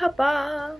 Merhaba.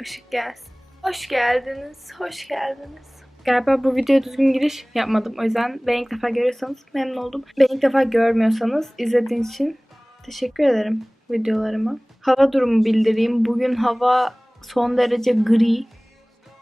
Işık gelsin. Hoş geldiniz. Hoş geldiniz. Galiba bu videoya düzgün giriş yapmadım. O yüzden beni ilk defa görüyorsanız memnun oldum. Beni ilk defa görmüyorsanız izlediğiniz için teşekkür ederim videolarıma. Hava durumu bildireyim. Bugün hava son derece gri.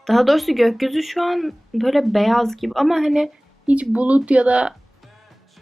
Daha doğrusu gökyüzü şu an böyle beyaz gibi ama hani hiç bulut ya da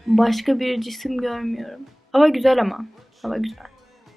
başka bir cisim görmüyorum. Hava güzel ama. Hava güzel.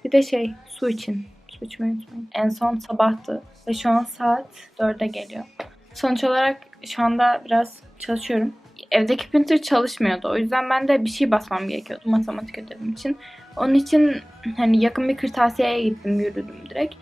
Bir de şey su için. Su içmeyi unutmayın. En son sabahtı ve şu an saat 4'e geliyor. Sonuç olarak şu anda biraz çalışıyorum. Evdeki printer çalışmıyordu. O yüzden ben de bir şey basmam gerekiyordu matematik ödevim için. Onun için hani yakın bir kırtasiyeye gittim yürüdüm direkt.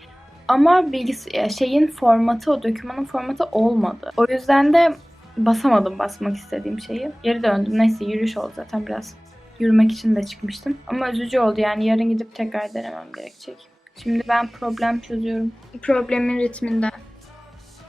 Ama bilgis şeyin formatı, o dokümanın formatı olmadı. O yüzden de basamadım basmak istediğim şeyi. Geri döndüm. Neyse yürüyüş oldu zaten biraz. Yürümek için de çıkmıştım. Ama üzücü oldu yani yarın gidip tekrar denemem gerekecek. Şimdi ben problem çözüyorum. Problemin ritminden.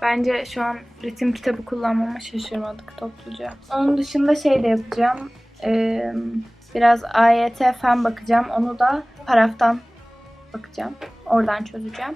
Bence şu an ritim kitabı kullanmama şaşırmadık topluca. Onun dışında şey de yapacağım. Ee, biraz AYT fen bakacağım. Onu da paraftan bakacağım. Oradan çözeceğim.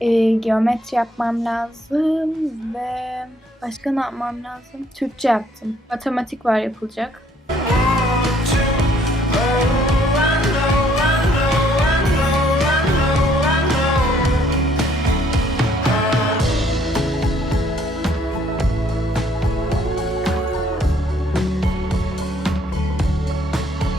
Ee, geometri yapmam lazım ve başka ne yapmam lazım? Türkçe yaptım. Matematik var yapılacak.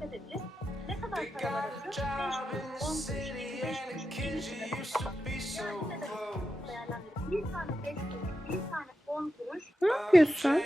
Dikkat ediniz. Ne kadar para got a job in the city and the kids you used to be so close. değerlendirin. Bir tane 5 kuruş, bir tane 10 kuruş. Ne yapıyorsun?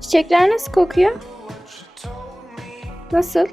Çiçekler nasıl kokuyor? Nasıl?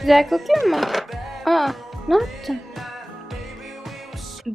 Güzel kokuyor mu? Aa, ne yaptın?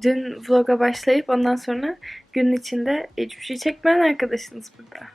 Dün vloga başlayıp ondan sonra günün içinde hiçbir şey çekmeyen arkadaşınız burada.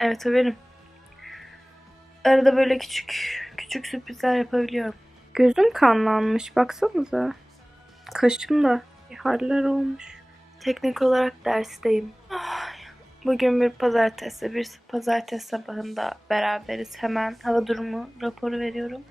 Evet o benim. Arada böyle küçük küçük sürprizler yapabiliyorum. Gözüm kanlanmış baksanıza. Kaşım da haller olmuş. Teknik olarak dersteyim. Bugün bir pazartesi, bir pazartesi sabahında beraberiz. Hemen hava durumu raporu veriyorum.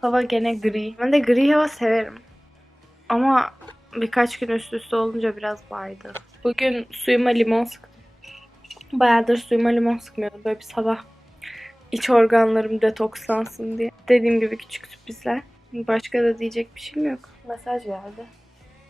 Hava gene gri. Ben de gri hava severim. Ama birkaç gün üst üste olunca biraz baydı. Bugün suyuma limon sıktım. Bayağıdır suyuma limon sıkmıyordum. Böyle bir sabah iç organlarım detokslansın diye. Dediğim gibi küçük sürprizler. Başka da diyecek bir şeyim yok. Mesaj geldi.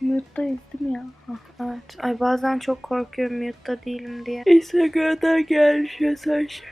Mute'dayız değil mi ya? Hah, evet. Ay bazen çok korkuyorum mute'da değilim diye. Instagram'dan gelmiş mesaj.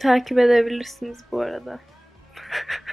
Takip edebilirsiniz bu arada.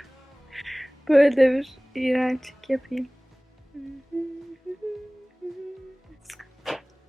Böyle de bir iğrençlik yapayım.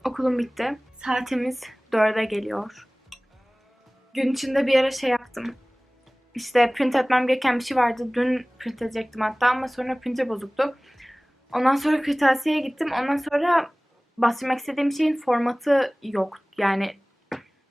Okulum bitti. Saatimiz 4'e geliyor. Gün içinde bir ara şey yaptım. İşte print etmem gereken bir şey vardı. Dün print edecektim hatta ama sonra printer bozuktu. Ondan sonra kırtasiyeye gittim. Ondan sonra bahsetmek istediğim şeyin formatı yok. Yani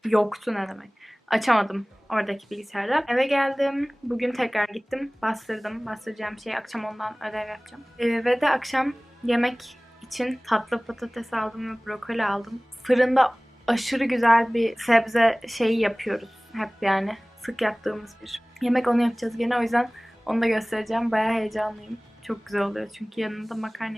yoktu ne demek. Açamadım oradaki bilgisayarda. Eve geldim. Bugün tekrar gittim. Bastırdım. Bastıracağım şeyi akşam ondan ödev yapacağım. Ee, ve de akşam yemek için tatlı patates aldım ve brokoli aldım. Fırında aşırı güzel bir sebze şeyi yapıyoruz. Hep yani sık yaptığımız bir yemek onu yapacağız gene. O yüzden onu da göstereceğim. Bayağı heyecanlıyım. Çok güzel oluyor çünkü yanında makarna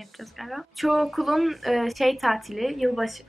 yapacağız galiba. Çoğu okulun e, şey tatili, yılbaşı.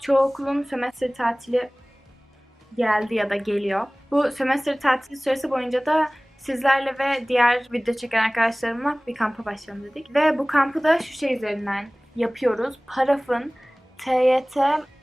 Çoğu okulun sömestr tatili geldi ya da geliyor. Bu sömestr tatili süresi boyunca da sizlerle ve diğer video çeken arkadaşlarımla bir kampa başlayalım dedik. Ve bu kampı da şu şey üzerinden yapıyoruz. Paraf'ın TYT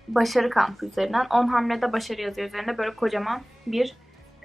başarı kampı üzerinden 10 hamlede başarı yazıyor üzerinde böyle kocaman bir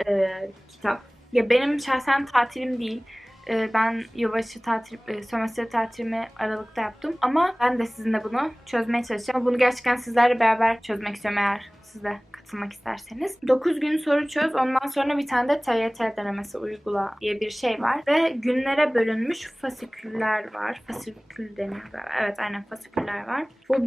e, kitap. Ya benim şahsen tatilim değil. E, ben yılbaşı tatil, e, sömestr tatilimi Aralık'ta yaptım. Ama ben de sizinle bunu çözmeye çalışacağım. Bunu gerçekten sizlerle beraber çözmek istiyorum eğer siz de katılmak isterseniz. 9 gün soru çöz. Ondan sonra bir tane de TYT denemesi uygula diye bir şey var. Ve günlere bölünmüş fasiküller var. Fasikül deniyor. Evet aynen fasiküller var. Bu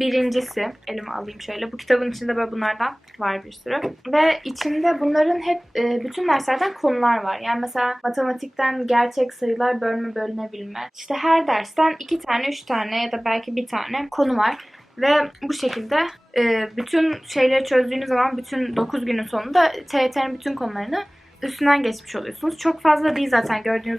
birincisi. Elime alayım şöyle. Bu kitabın içinde böyle bunlardan var bir sürü. Ve içinde bunların hep e, bütün derslerden konular var. Yani mesela matematikten gerçek sayılar bölme bölünebilme. İşte her dersten iki tane, üç tane ya da belki bir tane konu var. Ve bu şekilde e, bütün şeyleri çözdüğünüz zaman bütün 9 günün sonunda TYT'nin bütün konularını üstünden geçmiş oluyorsunuz. Çok fazla değil zaten gördüğünüz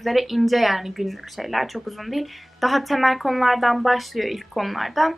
üzere ince yani günlük şeyler. Çok uzun değil. Daha temel konulardan başlıyor ilk konulardan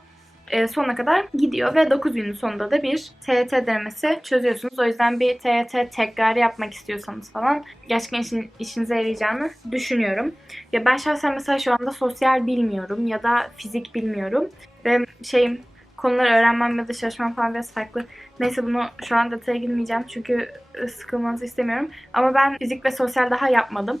e, sonuna kadar gidiyor ve 9 günün sonunda da bir TYT denemesi çözüyorsunuz. O yüzden bir TYT tekrar yapmak istiyorsanız falan gerçekten işin, işinize yarayacağını düşünüyorum. Ya ben şahsen mesela şu anda sosyal bilmiyorum ya da fizik bilmiyorum ve şeyim konuları öğrenmem ya da çalışmam falan biraz farklı. Neyse bunu şu an detaya girmeyeceğim çünkü e, sıkılmanızı istemiyorum. Ama ben fizik ve sosyal daha yapmadım.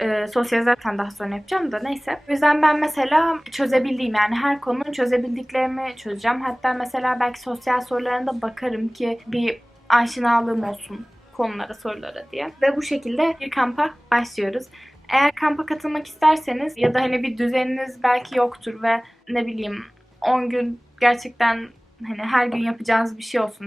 Ee, sosyal zaten daha sonra yapacağım da neyse. O yüzden ben mesela çözebildiğim yani her konunun çözebildiklerimi çözeceğim. Hatta mesela belki sosyal sorularına bakarım ki bir aşinalığım olsun konulara, sorulara diye. Ve bu şekilde bir kampa başlıyoruz. Eğer kampa katılmak isterseniz ya da hani bir düzeniniz belki yoktur ve ne bileyim 10 gün gerçekten hani her gün yapacağınız bir şey olsun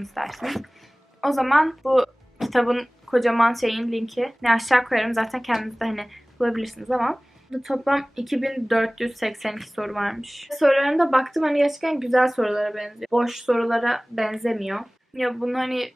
isterseniz. O zaman bu kitabın kocaman şeyin linki ne aşağı koyarım zaten kendiniz de hani bulabilirsiniz ama bu toplam 2482 soru varmış. Sorularına baktım hani gerçekten güzel sorulara benziyor. Boş sorulara benzemiyor. Ya bunu hani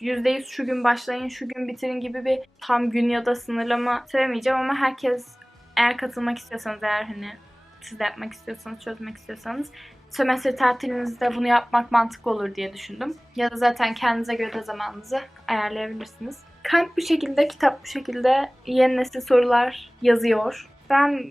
%100 şu gün başlayın, şu gün bitirin gibi bir tam gün ya da sınırlama söylemeyeceğim ama herkes eğer katılmak istiyorsanız eğer hani siz de yapmak istiyorsanız, çözmek istiyorsanız sömestr tatilinizde bunu yapmak mantıklı olur diye düşündüm. Ya da zaten kendinize göre de zamanınızı ayarlayabilirsiniz. Kamp bu şekilde, kitap bu şekilde yeni nesil sorular yazıyor. Ben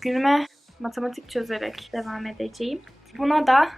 günüme matematik çözerek devam edeceğim. Buna da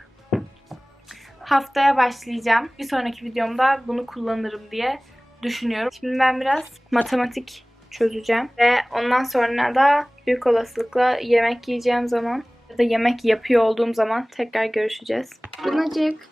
haftaya başlayacağım. Bir sonraki videomda bunu kullanırım diye düşünüyorum. Şimdi ben biraz matematik çözeceğim. Ve ondan sonra da büyük olasılıkla yemek yiyeceğim zaman ya da yemek yapıyor olduğum zaman tekrar görüşeceğiz. Lunacık.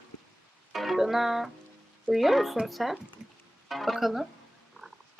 Luna. Uyuyor musun sen? Bakalım.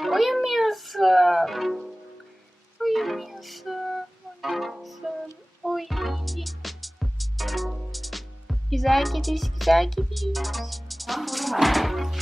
Uyumuyorsun. Uyumuyorsun. Uyumuyorsun. Uy. Güzel gidiş, güzel gidiş.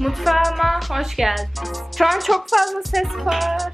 Mutfağıma hoş geldiniz. Şu an çok fazla ses var.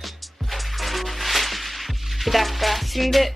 Bir dakika. Şimdi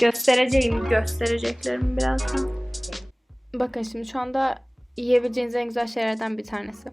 göstereceğim göstereceklerimi birazdan. Bakın şimdi şu anda yiyebileceğiniz en güzel şeylerden bir tanesi.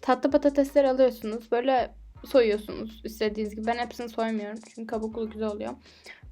Tatlı patatesleri alıyorsunuz. Böyle soyuyorsunuz istediğiniz gibi. Ben hepsini soymuyorum. Çünkü kabuklu güzel oluyor.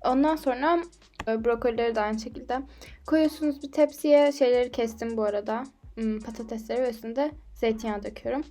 Ondan sonra e, brokolileri de aynı şekilde koyuyorsunuz bir tepsiye. Şeyleri kestim bu arada. Hmm, patatesleri ve üstünde zeytinyağı döküyorum.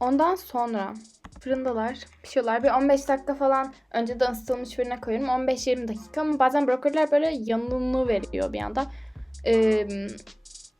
Ondan sonra fırındalar, pişiyorlar. Bir 15 dakika falan önceden ısıtılmış fırına koyuyorum. 15-20 dakika ama bazen brokoliler böyle yanını veriyor bir anda. Ee,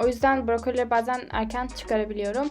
o yüzden brokolileri bazen erken çıkarabiliyorum.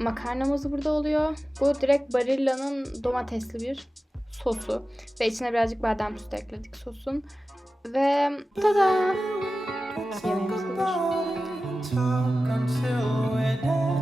Makarnamız burada oluyor. Bu direkt Barilla'nın domatesli bir sosu. Ve içine birazcık badem sütü ekledik sosun. Ve tada! Yemeğimiz hazır.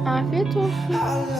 Afiyet olsun.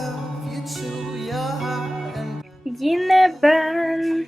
Yine ben.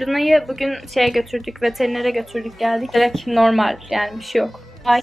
Luna'yı bugün şeye götürdük, veterinere götürdük geldik. Direkt normal yani bir şey yok. Ay.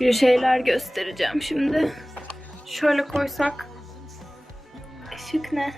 Bir şeyler göstereceğim şimdi. Şöyle koysak. Işık ne?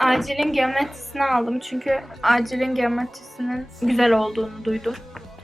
Acilin geometrisini aldım çünkü acilin geometrisinin güzel olduğunu duydum.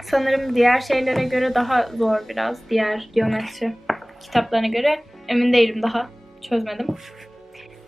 Sanırım diğer şeylere göre daha zor biraz. Diğer geometri kitaplarına göre. Emin değilim daha. Çözmedim.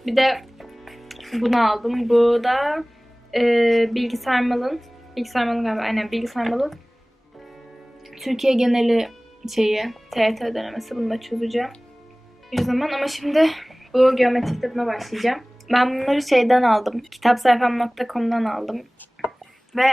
Bir de bunu aldım. Bu da e, bilgisayar malın. Bilgisayar malın galiba. Aynen bilgisayar malın. Türkiye geneli şeyi TET denemesi. Bunu da çözeceğim. Bir zaman ama şimdi bu geometri kitabına başlayacağım. Ben bunları şeyden aldım. Kitapsayfam.com'dan aldım. Ve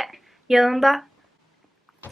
yanında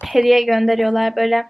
hediye gönderiyorlar böyle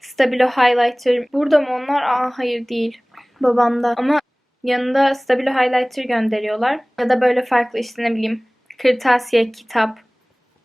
Stabilo Highlighter. Burada mı onlar? Aa hayır değil. Babamda. Ama yanında Stabilo Highlighter gönderiyorlar. Ya da böyle farklı işte ne bileyim kırtasiye, kitap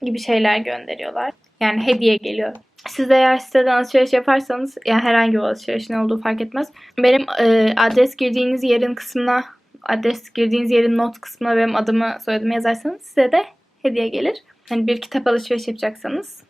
gibi şeyler gönderiyorlar. Yani hediye geliyor Siz de eğer siteden alışveriş yaparsanız yani herhangi bir alışveriş ne olduğu fark etmez. Benim e, adres girdiğiniz yerin kısmına adres girdiğiniz yerin not kısmına benim adımı soyadımı yazarsanız size de hediye gelir. Hani bir kitap alışveriş yapacaksanız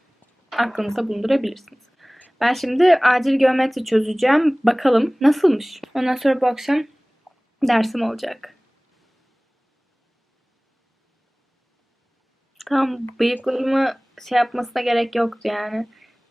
aklınızda bulundurabilirsiniz. Ben şimdi acil geometri çözeceğim. Bakalım nasılmış. Ondan sonra bu akşam dersim olacak. Tam bıyıklarımı şey yapmasına gerek yoktu yani.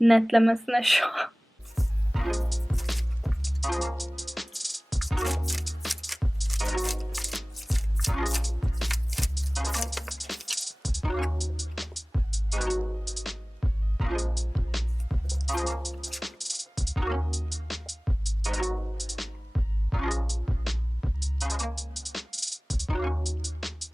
Netlemesine şu an.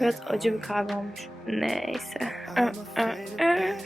Biraz acı bir kahve olmuş. Neyse. Uh, uh, uh.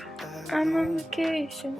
I'm on vacation.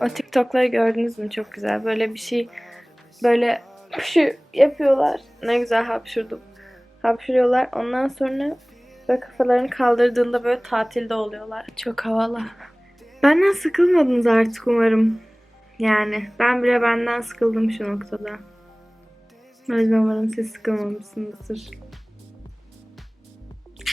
O TikTok'ları gördünüz mü? Çok güzel. Böyle bir şey böyle şu yapıyorlar. Ne güzel hapşurdum. Hapşırıyorlar. Ondan sonra böyle kafalarını kaldırdığında böyle tatilde oluyorlar. Çok havalı. Benden sıkılmadınız artık umarım. Yani ben bile benden sıkıldım şu noktada. Yüzden umarım siz sıkılmamışsınızdır.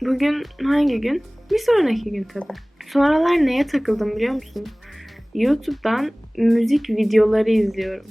Bugün hangi gün? Bir sonraki gün tabi. Sonralar neye takıldım biliyor musunuz? YouTube'dan müzik videoları izliyorum.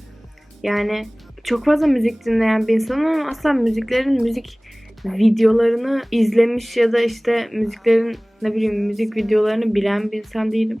Yani çok fazla müzik dinleyen bir insanım ama asla müziklerin müzik videolarını izlemiş ya da işte müziklerin ne bileyim müzik videolarını bilen bir insan değilim.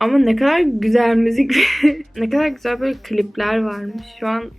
Ama ne kadar güzel müzik ne kadar güzel böyle klipler varmış. Şu an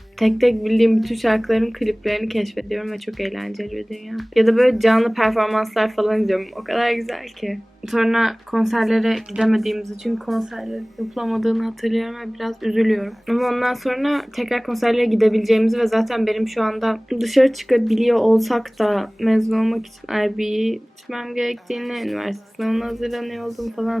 tek tek bildiğim bütün şarkıların kliplerini keşfediyorum ve çok eğlenceli bir dünya. Ya da böyle canlı performanslar falan izliyorum. O kadar güzel ki. Sonra konserlere gidemediğimiz için konserlerin yapılamadığını hatırlıyorum ve biraz üzülüyorum. Ama ondan sonra tekrar konserlere gidebileceğimizi ve zaten benim şu anda dışarı çıkabiliyor olsak da mezun olmak için IB'yi gitmem gerektiğini, üniversite sınavına hazırlanıyor olduğumu falan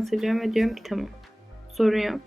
hatırlıyorum ve diyorum ki tamam. Sorun yok.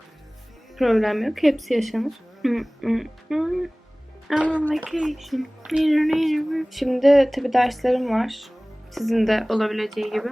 Problem yok. Hepsi yaşanır. I'm on vacation. Şimdi tabi derslerim var. Sizin de olabileceği gibi.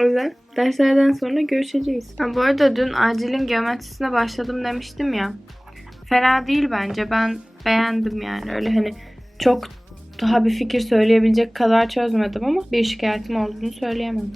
O yüzden derslerden sonra görüşeceğiz. Ha, bu arada dün acilin geometrisine başladım demiştim ya. Fena değil bence. Ben beğendim yani. Öyle hani çok daha bir fikir söyleyebilecek kadar çözmedim ama bir şikayetim olduğunu söyleyemem.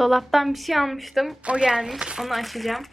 Dolaptan bir şey almıştım. O gelmiş. Onu açacağım.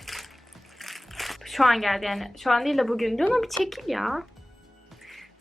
Şu an geldi yani. Şu an değil de bugün. Luna bir çekil ya.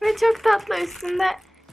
Ve çok tatlı üstünde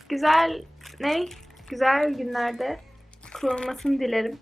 güzel ne? Güzel günlerde kullanılmasını dilerim.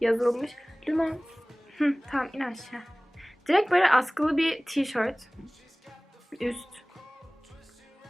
Yazılmış. Luna. Hı, tamam in aşağı. Direkt böyle askılı bir tişört. Üst.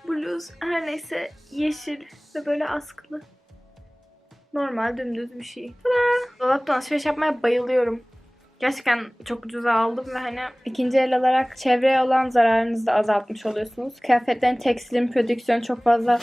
Bluz. Her neyse yeşil ve böyle askılı. Normal dümdüz bir şey. Tada! Dolaptan alışveriş yapmaya bayılıyorum. Gerçekten çok ucuza aldım ve hani ikinci el alarak çevreye olan zararınızı da azaltmış oluyorsunuz. Kıyafetlerin tekstilin prodüksiyonu çok fazla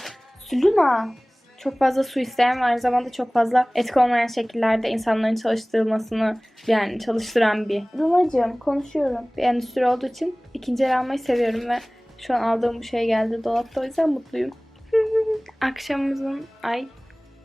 Luna çok fazla su isteyen ve aynı zamanda çok fazla etik olmayan şekillerde insanların çalıştırılmasını yani çalıştıran bir. Lunacığım konuşuyorum. Bir endüstri olduğu için ikinci el almayı seviyorum ve şu an aldığım bu şey geldi dolapta o yüzden mutluyum. Akşamımızın ay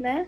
ne?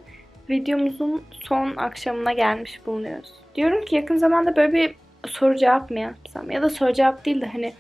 Videomuzun son akşamına gelmiş bulunuyoruz. Diyorum ki yakın zamanda böyle bir soru cevap mı yapsam? Ya da soru cevap değil de hani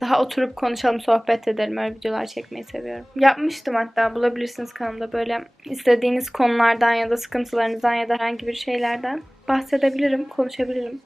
daha oturup konuşalım, sohbet edelim. Öyle videolar çekmeyi seviyorum. Yapmıştım hatta bulabilirsiniz kanalda böyle istediğiniz konulardan ya da sıkıntılarınızdan ya da herhangi bir şeylerden bahsedebilirim, konuşabilirim.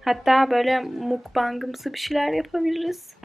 Hatta böyle mukbangımsı bir şeyler yapabiliriz.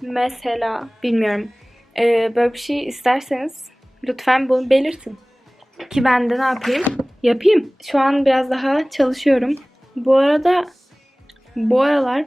Mesela bilmiyorum. Ee, böyle bir şey isterseniz lütfen bunu belirtin. Ki ben de ne yapayım? Yapayım. Şu an biraz daha çalışıyorum. Bu arada bu aralar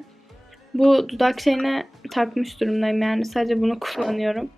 bu dudak şeyine takmış durumdayım yani sadece bunu kullanıyorum.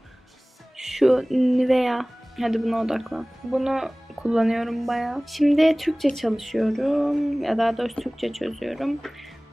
Şu Nivea. Hadi buna odaklan. Bunu kullanıyorum bayağı. Şimdi Türkçe çalışıyorum. Ya daha doğrusu Türkçe çözüyorum.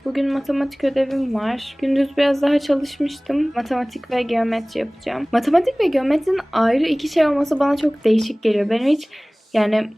Bugün matematik ödevim var. Gündüz biraz daha çalışmıştım. Matematik ve geometri yapacağım. Matematik ve geometrinin ayrı iki şey olması bana çok değişik geliyor. Benim hiç yani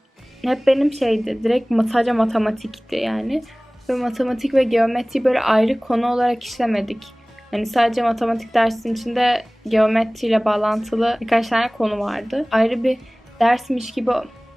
hep benim şeydi. Direkt sadece matematikti yani. Ve matematik ve geometri böyle ayrı konu olarak işlemedik. Hani sadece matematik dersinin içinde geometriyle bağlantılı birkaç tane konu vardı. Ayrı bir dersmiş gibi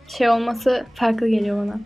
şey olması farklı geliyor bana.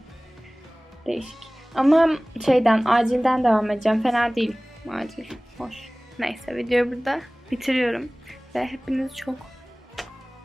Değişik. Ama şeyden, acilden devam edeceğim. Fena değil. Acil. Hoş. Neyse videoyu burada bitiriyorum. Ve hepinizi çok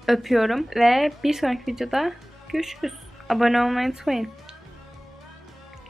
öpüyorum. Ve bir sonraki videoda görüşürüz. Abone olmayı unutmayın.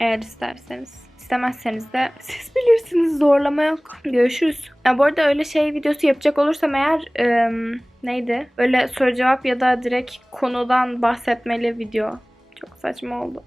Eğer isterseniz. İstemezseniz de siz bilirsiniz zorlama yok. Görüşürüz. Ya bu arada öyle şey videosu yapacak olursam eğer ım, neydi? Öyle soru cevap ya da direkt konudan bahsetmeli video. Çok saçma oldu.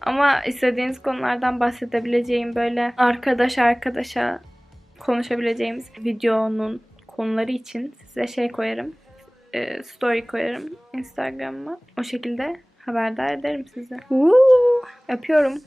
Ama istediğiniz konulardan bahsedebileceğim böyle arkadaş arkadaşa konuşabileceğimiz videonun konuları için size şey koyarım. E, story koyarım Instagram'a. O şekilde haberdar ederim sizi. Woo! Öpüyorum.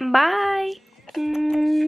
Bye. Hmm.